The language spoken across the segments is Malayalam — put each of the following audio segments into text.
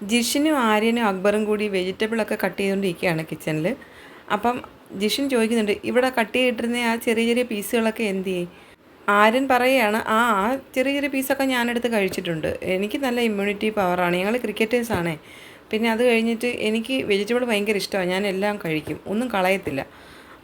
ജിഷിനും ആര്യനും അക്ബറും കൂടി വെജിറ്റബിളൊക്കെ കട്ട് ചെയ്തുകൊണ്ടിരിക്കുകയാണ് കിച്ചണിൽ അപ്പം ജിഷിൻ ചോദിക്കുന്നുണ്ട് ഇവിടെ കട്ട് ചെയ്തിട്ടിരുന്ന ആ ചെറിയ ചെറിയ പീസുകളൊക്കെ എന്ത് ചെയ്യും ആര്യൻ പറയുകയാണ് ആ ആ ചെറിയ ചെറിയ പീസൊക്കെ ഞാനെടുത്ത് കഴിച്ചിട്ടുണ്ട്. എനിക്ക് നല്ല ഇമ്മ്യൂണിറ്റി പവറാണ് ഞങ്ങൾ ക്രിക്കറ്റേഴ്സാണേ പിന്നെ അത് കഴിഞ്ഞിട്ട് എനിക്ക് വെജിറ്റബിൾ ഭയങ്കര ഇഷ്ടമാണ്. ഞാൻ എല്ലാം കഴിക്കും. ഒന്നും കളയത്തില്ല.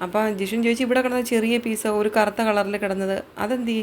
അപ്പോൾ ജിഷൻ ചോദിച്ചു ഇവിടെ കിടന്ന ചെറിയ പീസ് ഒരു കറുത്ത കളറിൽ കിടന്നത് അതെന്ത്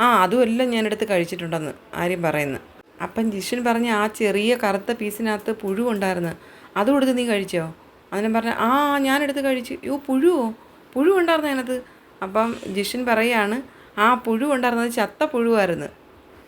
ആ അതും എല്ലാം ഞാനെടുത്ത് കഴിച്ചിട്ടുണ്ടെന്ന് ആര്യം പറയുന്നു. അപ്പം ജിഷൻ പറഞ്ഞ ആ ചെറിയ കറുത്ത പീസിനകത്ത് പുഴു ഉണ്ടായിരുന്നു അതും എടുത്ത് നീ കഴിച്ചോ? അങ്ങനെ പറഞ്ഞ ആ ഞാനെടുത്ത് കഴിച്ചു. യോ പുഴുവോ? പുഴു ഉണ്ടായിരുന്നു അതിനകത്ത്. അപ്പം ജിഷൻ പറയാണ് ആ പുഴു ഉണ്ടായിരുന്നത് ചത്ത പുഴുവായിരുന്നു.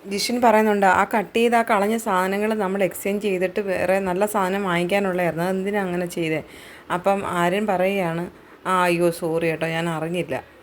ജിഷൻ പറയുന്നുണ്ട് ആ കട്ട് ചെയ്ത് ആ കളഞ്ഞ സാധനങ്ങൾ നമ്മൾ എക്സ്ചേഞ്ച് ചെയ്തിട്ട് വേറെ നല്ല സാധനം വാങ്ങിക്കാനുള്ളതായിരുന്നു. അതെന്തിനാ അങ്ങനെ ചെയ്തേ? അപ്പം ആര്യൻ പറയുകയാണ് ആ അയ്യോ സോറി കേട്ടോ ഞാൻ അറിഞ്ഞില്ല.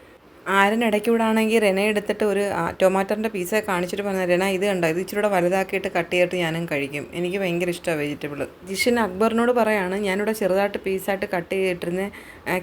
ആര്യൻ ഇടയ്ക്കൂടാണെങ്കിൽ റെന എടുത്തിട്ട് ഒരു ടൊമാറ്റോറിന്റെ ടൊമാറ്റോന്റെ പീസ് കാണിച്ചിട്ട് പറഞ്ഞു റെന ഇത് കണ്ടോ? ഇത് ഇച്ചിരി കൂടെ വലുതാക്കിയിട്ട് കട്ട് ചെയ്തിട്ട് ഞാനും കഴിക്കും. എനിക്ക് ഭയങ്കര ഇഷ്ടമാണ് വെജിറ്റബിൾ ജിഷിൻ അക്ബറിനോട് പറയാണ് ഞാനിവിടെ ചെറുതായിട്ട് പീസായിട്ട് കട്ട് ചെയ്തിട്ടിരുന്ന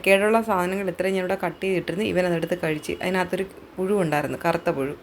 കേടുള്ള സാധനങ്ങൾ ഇത്രയും ഞാനിവിടെ കട്ട് ചെയ്തിട്ടിരുന്നു ഇവൻ അതെടുത്ത് കഴിച്ച്. അതിനകത്തൊരു പുഴു ഉണ്ടായിരുന്നു കറുത്ത പുഴു.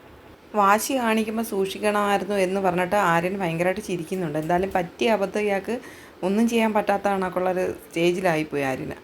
വാശി കാണിക്കുമ്പോൾ സൂക്ഷിക്കണമായിരുന്നു എന്ന് പറഞ്ഞിട്ട് ആര്യൻ ഭയങ്കരമായിട്ട് ചിരിക്കുന്നുണ്ട്. എന്തായാലും പറ്റിയ അബദ്ധം ഇയാൾക്ക് ഒന്നും ചെയ്യാൻ പറ്റാത്ത കണക്കുള്ളൊരു സ്റ്റേജിലായിപ്പോയി ആര്യന്.